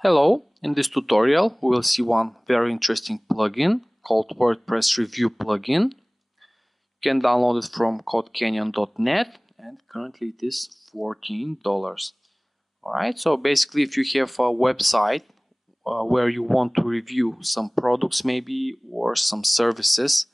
Hello, in this tutorial we will see one very interesting plugin called WordPress Review plugin. You can download it from codecanyon.net and currently it is $14. Alright, so basically if you have a website uh, where you want to review some products maybe or some services,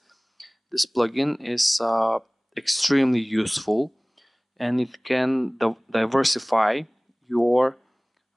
this plugin is uh, extremely useful and it can diversify your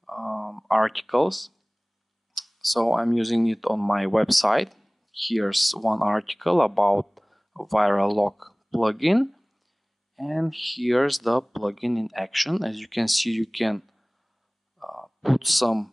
um, articles. So I'm using it on my website. Here's one article about viral lock plugin. And here's the plugin in action. As you can see you can uh, put some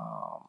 um,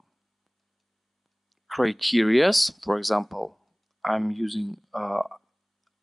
criterias. For example I'm using uh,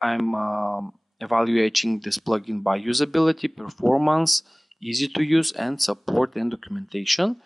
I'm um, evaluating this plugin by usability, performance, easy to use and support and documentation.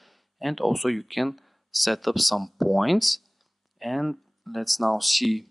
And also you can set up some points. And let's now see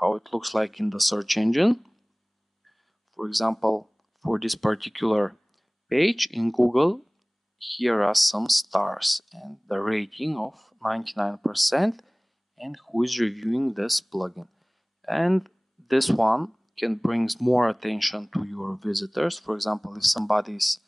how it looks like in the search engine. For example for this particular page in Google here are some stars and the rating of 99% and who is reviewing this plugin. And this one can bring more attention to your visitors. For example, if somebody is uh,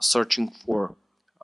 searching for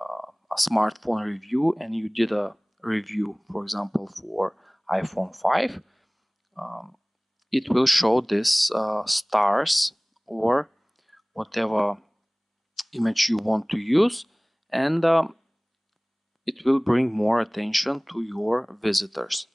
uh, a smartphone review and you did a review, for example, for iPhone 5, um, it will show this uh, stars or whatever image you want to use and um, it will bring more attention to your visitors.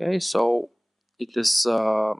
Okay, so it is a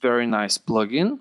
very nice plugin.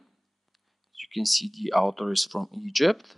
You can see the author is from Egypt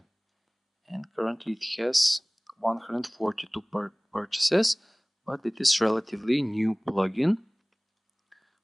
and currently it has 142 purchases but it is relatively new plugin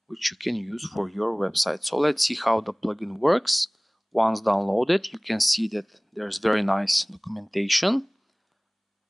which you can use for your website. So let's see how the plugin works. Once downloaded you can see that there's very nice documentation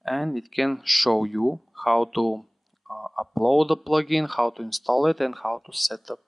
and it can show you how to uh, upload the plugin, how to install it and how to set up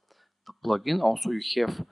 the plugin. Also, you have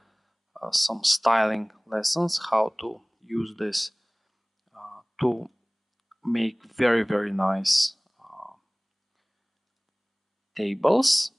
some styling lessons how to use this uh, to make very very nice uh, tables.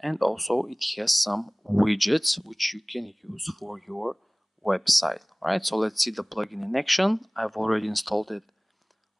And also it has some widgets which you can use for your website. All right so let's see the plugin in action. I've already installed it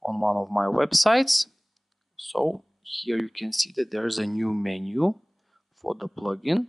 on one of my websites. So here you can see that there's a new menu for the plugin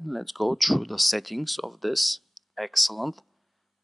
and let's go through the settings of this excellent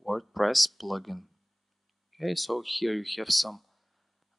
WordPress plugin. Okay, so here you have some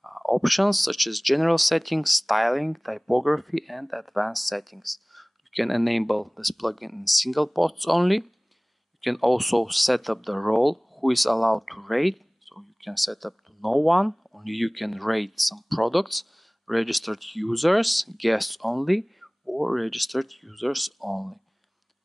uh, options such as general settings, styling, typography, and advanced settings. You can enable this plugin in single posts only. You can also set up the role who is allowed to rate. So you can set up to no one, only you can rate some products, registered users, guests only, or registered users only.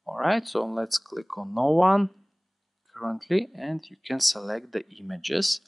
Alright, so let's click on no one currently and you can select the images.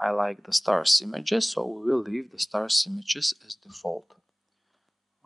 I like the stars images, so we will leave the stars images as default.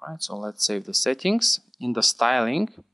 Alright, so let's save the settings. In the styling, you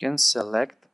can select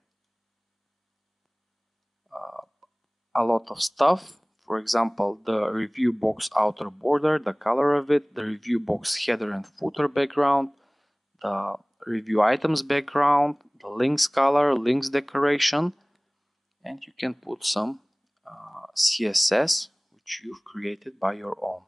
uh, a lot of stuff. For example, the review box outer border, the color of it, the review box header and footer background, the review items background, the links color, links decoration, and you can put some uh, CSS which you've created by your own.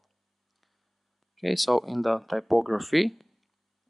Okay, so in the typography,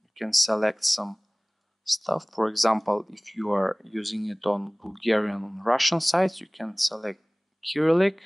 you can select some stuff. For example, if you are using it on Bulgarian and Russian sites, you can select Cyrillic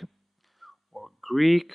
or Greek,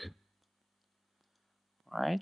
right?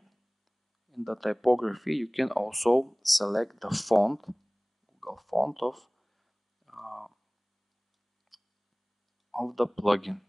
In the typography you can also select the font Google font of uh, of the plugin.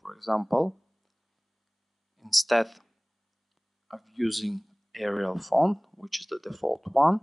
For example instead of using Arial font which is the default one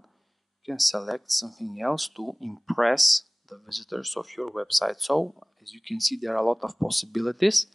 you can select something else to impress the visitors of your website. So as you can see there are a lot of possibilities.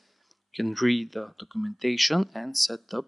You can read the documentation and set up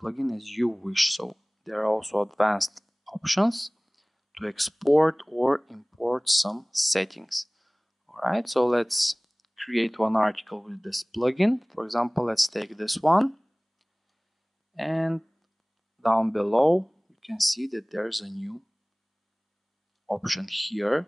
plugin as you wish. So there are also advanced options to export or import some settings. Alright, so let's create one article with this plugin. For example, let's take this one. And down below, you can see that there's a new option here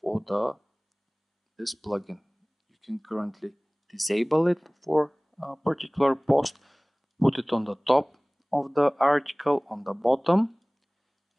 for the this plugin. You can currently disable it for a particular post, put it on the top of the article, on the bottom,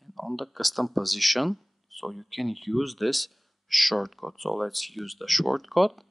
and on the custom position. So you can use this shortcut. So let's use the shortcut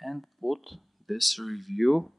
and put this review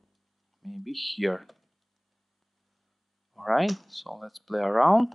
maybe here. Alright, so let's play around.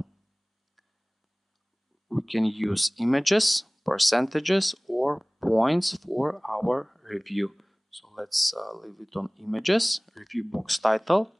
We can use images, percentages or points for our review. So let's uh, leave it on images, review box title.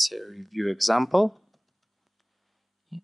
Say review example.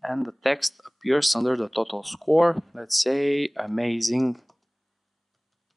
And the text appears under the total score. Let's say amazing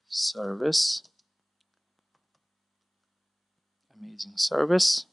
service. Amazing service.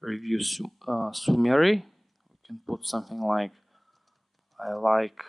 Review uh, summary. We can put something like I like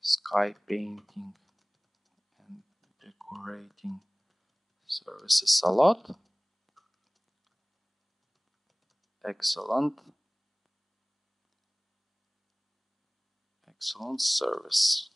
sky painting and decorating services a lot. Excellent. Excellent service.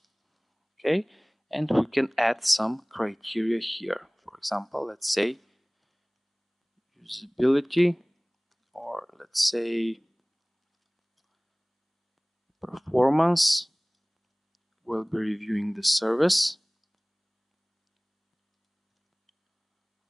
Okay, and we can add some criteria here. For example, let's say usability or let's say performance we'll be reviewing the service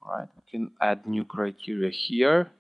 Alright, we can add new criteria here.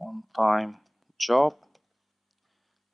On time job.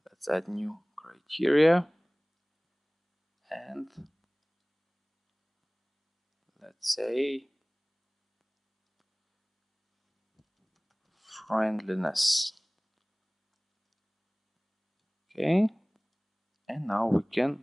Let's add new criteria. And let's say friendliness. Okay and now we can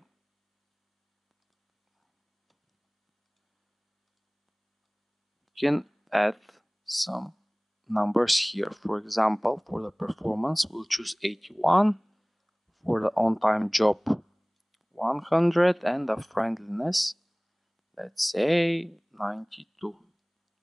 can add some numbers here. For example for the performance we'll choose 81 for the on-time job 100 and the friendliness let's say 92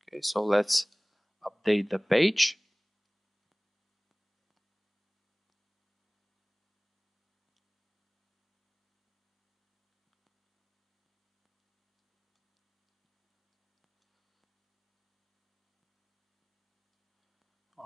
okay so let's update the page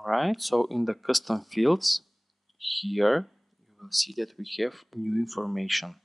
Alright, so in the custom fields, here you will see that we have new information.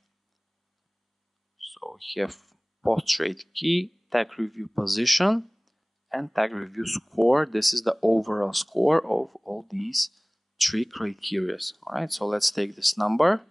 So we have post rate key, tag review position, and tag review score. This is the overall score of all these three criteria. Alright, so let's take this number.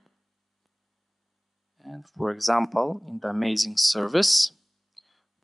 And for example, in the amazing service,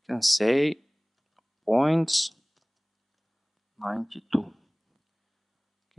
we can say points 92.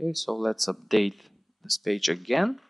Okay, so let's update this page again.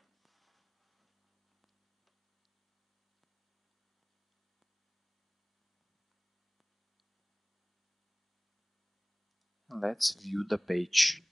Let's view the page.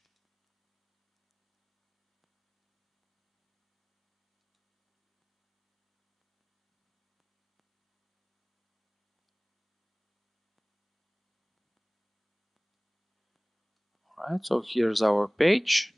Right? So here's our page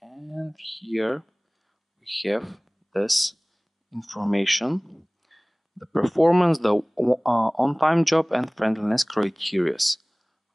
and here we have this information. The performance the uh, on-time job and friendliness criteria.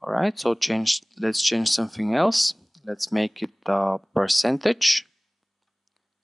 All right so change let's change something else. Let's make it a percentage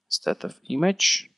instead of image.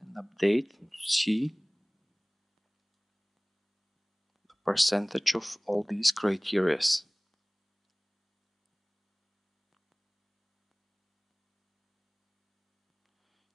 And update see percentage of all these criteria.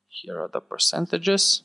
Here are the percentages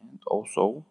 and also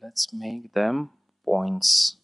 let's make them points.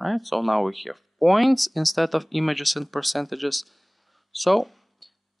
Right? So now we have points instead of images and percentages. So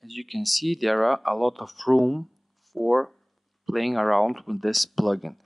as you can see there are a lot of room for playing around with this plugin.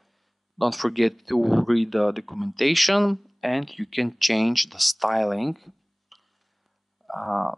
Don't forget to read the documentation and you can change the styling. Uh,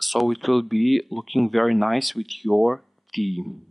so it will be looking very nice with your theme.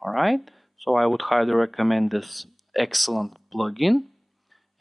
Alright so I would highly recommend this excellent plugin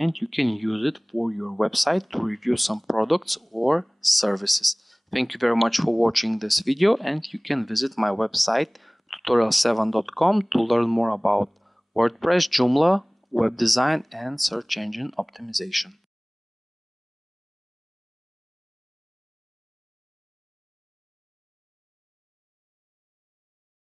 and you can use it for your website to review some products or services. Thank you very much for watching this video and you can visit my website tutorials7.com to learn more about WordPress, Joomla, web design and search engine optimization.